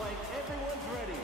like everyone's ready.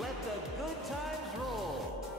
Let the good times roll.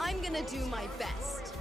I'm gonna do my best.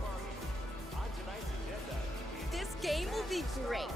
This game will be great.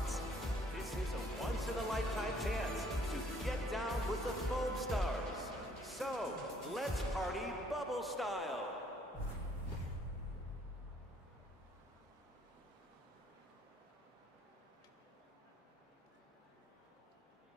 This is a once-in-a-lifetime chance to get down with the FOAMSTARS. So, let's party bubble style.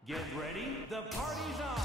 Get ready, the party's on!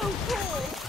so cool!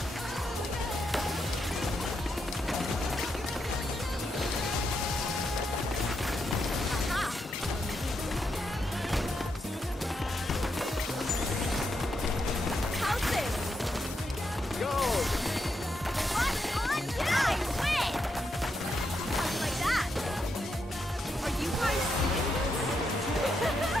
Ha ha ha!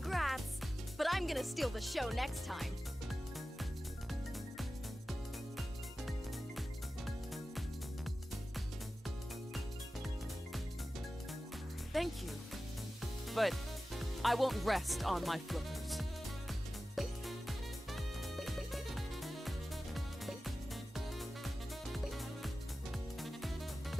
Congrats! But I'm gonna steal the show next time. Thank you. But I won't rest on my flippers.